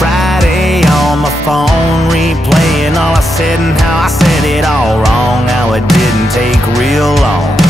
Friday on my phone replaying all I said and how I said it all wrong How it didn't take real long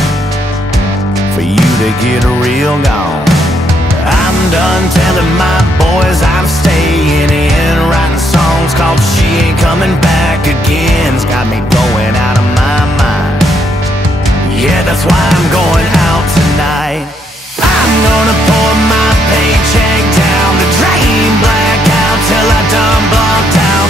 for you to get real gone. I'm done telling my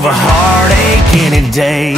over heartache any day.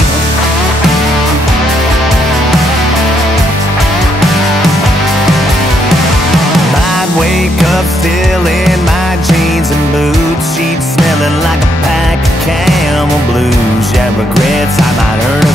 I'd wake up still in my jeans and boots She'd smelling like a pack of camel blues. Yeah, regrets I might earn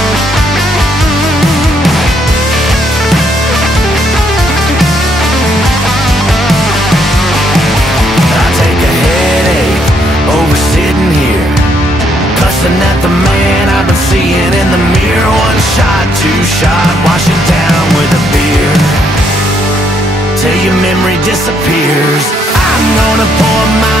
your memory disappears. I'm gonna pour my